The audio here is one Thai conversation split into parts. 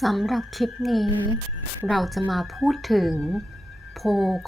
สำหรับคลิปนี้ เราจะมาพูดถึงโพ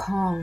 คอง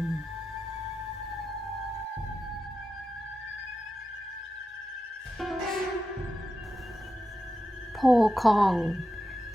โพคอง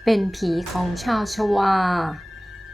เป็นผีของชาวชวา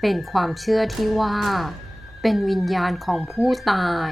เป็นความเชื่อที่ว่า เป็นวิญญาณของผู้ตาย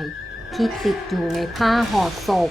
ที่ติดอยู่ในผ้าห่อศพ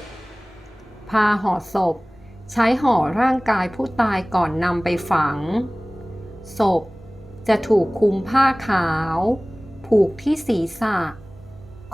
ผ้าห่อศพ ใช้ห่อร่างกายผู้ตายก่อนนำไปฝัง ศพจะถูกคลุมผ้าขาว ผูกที่ศีรษะ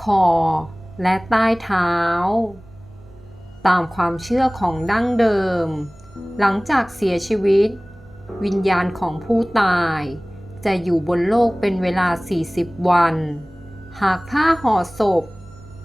คอ และใต้เท้า ตามความเชื่อของดั้งเดิม หลังจากเสียชีวิต วิญญาณของผู้ตาย จะอยู่บนโลกเป็นเวลา 40 วัน หากผ้าห่อศพ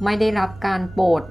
ไม่ได้รับการปลด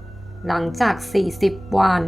หลังจาก 40 วัน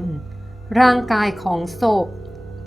ร่างกายของศพ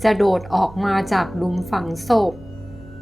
จะโดดออกมาจากหลุมฝังศพ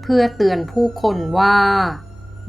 เพื่อเตือนผู้คนว่า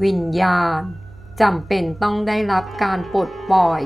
วิญญาณจำเป็นต้องได้รับการปลดปล่อย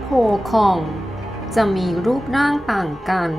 โพคอง จะมีรูปร่างต่างกัน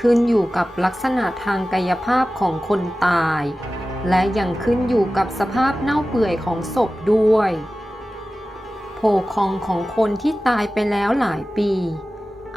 ขึ้นอยู่กับลักษณะทางกายภาพของคนตาย และยังขึ้นอยู่กับสภาพเน่าเปื่อยของศพด้วย โพคองของคนที่ตายไปแล้วหลายปี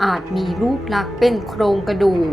อาจมีรูปลักษณ์เป็นโครงกระดูก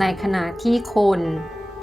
ในขณะที่คน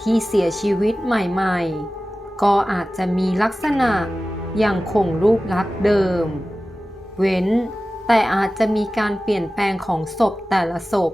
ที่เสียชีวิตใหม่ๆ ก็อาจจะมีลักษณะยังคงรูปลักษณ์เดิม เว้นแต่อาจจะมีการเปลี่ยนแปลงของศพแต่ละศพ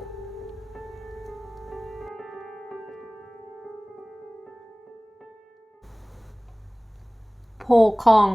โพคอง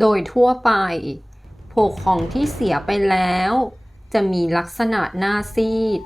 โดยทั่วไปโพคองที่เสียไปแล้ว จะมีลักษณะหน้าซีด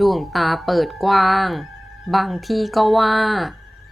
ดวงตาเปิดกว้าง บางทีก็ว่า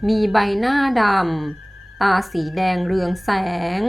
มีใบหน้าดำ ตาสีแดงเรืองแสง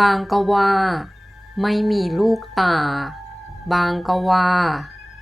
บางก็ว่า ไม่มีลูกตา บางก็ว่า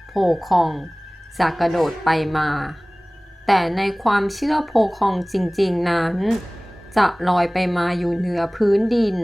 โพคองจะกระโดดไปมา แต่ในความเชื่อโพคองจริง ๆ นั้น จะลอยไปมาอยู่เหนือพื้นดิน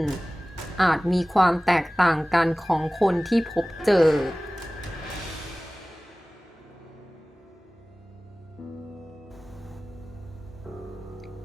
อาจมีความแตกต่างกันของคนที่พบเจอ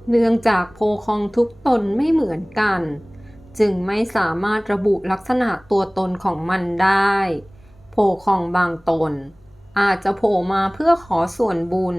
เนื่องจากโพคองทุกตนไม่เหมือนกัน จึงไม่สามารถระบุลักษณะตัวตนของมันได้ โพคองบางตน อาจจะโผล่มาเพื่อขอส่วนบุญ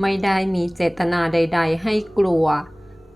ไม่ได้มีเจตนาใด ๆ ให้กลัว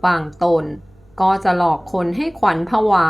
บางตน ก็จะหลอกคนให้ขวัญผวา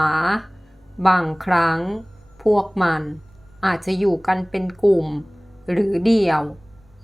บางครั้งพวกมันอาจจะอยู่กันเป็นกลุ่ม หรือเดี่ยว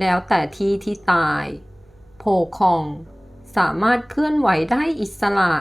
แล้วแต่ที่ที่ตาย โพคองสามารถเคลื่อนไหวได้อิสระ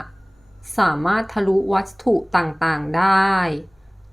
สามารถทะลุวัตถุต่างๆได้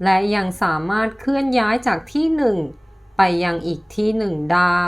และยังสามารถเคลื่อนย้ายจากที่หนึ่งไปยังอีกที่หนึ่งได้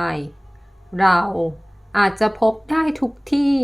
เราอาจจะพบได้ทุกที่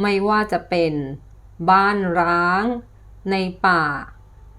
ไม่ว่าจะเป็น บ้านร้าง ในป่า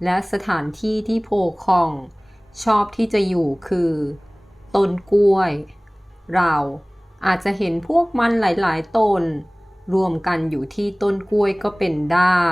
และสถานที่ที่โพคอง ชอบที่จะอยู่คือต้นกล้วย เราอาจจะเห็นพวกมันหลาย ๆต้น รวมกันอยู่ที่ต้นกล้วยก็เป็นได้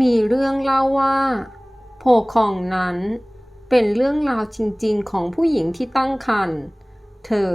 มีเรื่องเล่าว่า โพคองนั้นเป็นเรื่องราวจริงๆของผู้หญิงที่ตั้งครรภ์ เธอ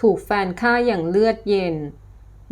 ถูกแฟนฆ่าอย่างเลือดเย็น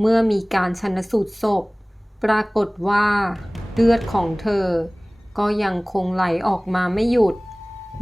เมื่อมีการชันสูตรศพ ปรากฏว่าเลือดของเธอ ก็ยังคงไหลออกมาไม่หยุด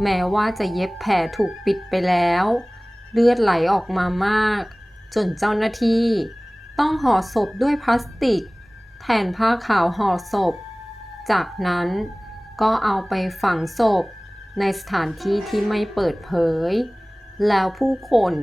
แม้ว่าจะเย็บแผลถูกปิดไปแล้ว เลือดไหลออกมามาก จนเจ้าหน้าที่ ต้องห่อศพด้วยพลาสติก แทนผ้าขาวห่อศพ จากนั้น ก็เอาไปฝังศพในสถานที่ที่ไม่เปิดเผย แล้วผู้คน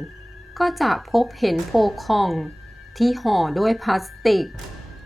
ก็จะพบเห็นโพคองที่ห่อด้วยพลาสติก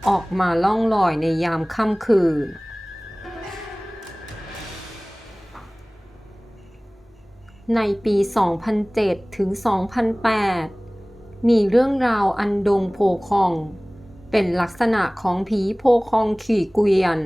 ออกมาล่องลอยในยามค่ำคืน ในปี 2007 ถึง 2008 มีเรื่องราวอันดงโพคอง เป็นลักษณะของผีโพคองขี่เกวียน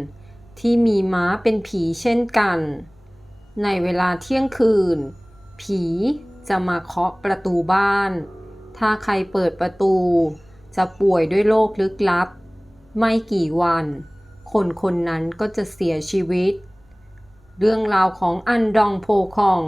ที่มีม้าเป็นผีเช่นกัน ในเวลาเที่ยงคืน ผีจะมาเคาะประตูบ้าน ถ้าใครเปิดประตู จะป่วยด้วยโรคลึกลับ ไม่กี่วัน คนคนนั้นก็จะเสียชีวิต เรื่องราวของอันดองโพคอง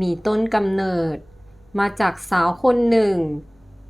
มีต้นกำเนิด มาจากสาวคนหนึ่ง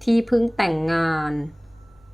ที่เพิ่งแต่งงาน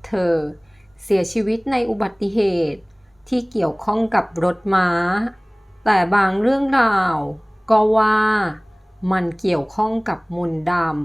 เธอเสียชีวิตในอุบัติเหตุ ที่เกี่ยวข้องกับรถม้า แต่บางเรื่องราว ก็ว่ามันเกี่ยวข้องกับมนต์ดำ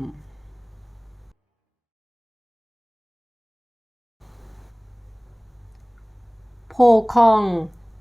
โพคอง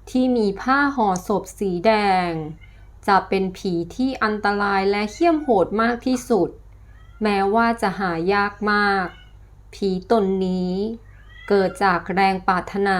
ที่มีผ้าห่อศพสีแดง จะเป็นผีที่อันตรายและเหี้ยมโหดมากที่สุด แม้ว่าจะหายากมาก ผีตนนี้เกิดจากแรงปรารถนา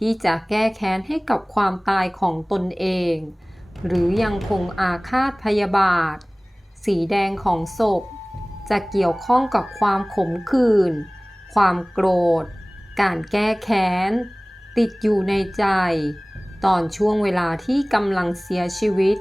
ที่จะแก้แค้นให้กับความตายของตนเอง หรือยังคงอาฆาตพยาบาท สีแดงของศพ จะเกี่ยวข้องกับความขมขื่นความโกรธ การแก้แค้น ติดอยู่ในใจ ตอนช่วงเวลาที่กำลังเสียชีวิต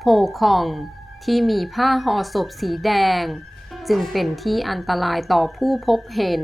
โพคองที่มีผ้าห่อศพสีแดง จึงเป็นที่อันตรายต่อผู้พบเห็น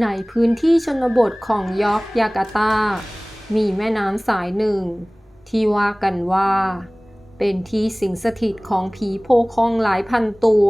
ในพื้นที่ชนบทของยอกยาการ์ตา มีแม่น้ำสายหนึ่ง ที่ว่ากันว่า เป็นที่สิงสถิตของผีโพคองหลายพันตัว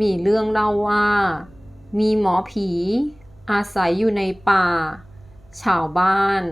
มีเรื่องเล่าว่า มีหมอผีอาศัยอยู่ในป่า ชาวบ้าน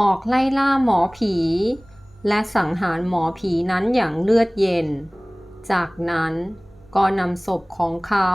ออกไล่ล่าหมอผี และสังหารหมอผีนั้นอย่างเลือดเย็น จากนั้นก็นำศพของเขา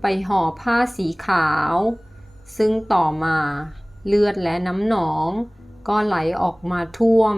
ไปห่อผ้าสีขาว ซึ่งต่อมาเลือดและน้ำหนอง ก็ไหลออกมาท่วม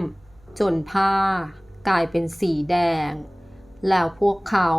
จนผ้ากลายเป็นสีแดง แล้วพวกเขา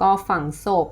ก็ฝังศพ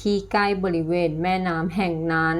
ที่ใกล้บริเวณแม่น้ำแห่งนั้น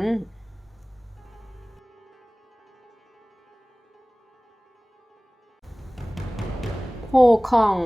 โพคอง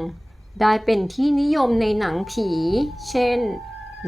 ได้เป็นที่นิยมในหนังผี เช่น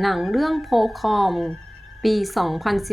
หนังเรื่องโพคองปี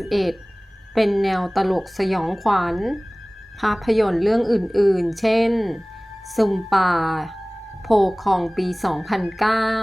2011 เป็นแนวตลกสยองขวัญ ภาพยนตร์เรื่องอื่นๆ เช่น ซุมปาโพคองปี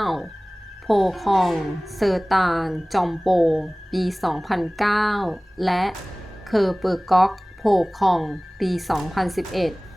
2009 โพคองเซอร์ตาน จอมโป ปี 2009 และเคอร์เปอร์ก๊อก โพคอง ปี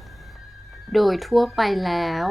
2011 โดยทั่วไปแล้ว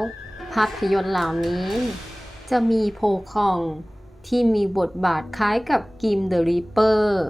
ภาพยนตร์เหล่านี้ จะมีโพคอง ที่มีบทบาทคล้ายกับกิมเดอะรีเปอร์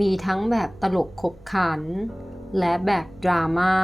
มีทั้งแบบตลกขบขัน และแบบดราม่า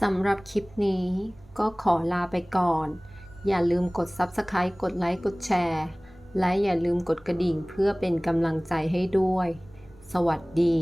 สำหรับคลิปนี้ก็ขอลาไปก่อน อย่าลืมกด Subscribe กดไลค์ กดแชร์ และอย่าลืมกดกระดิ่งเพื่อเป็นกำลังใจให้ด้วย สวัสดี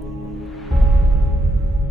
「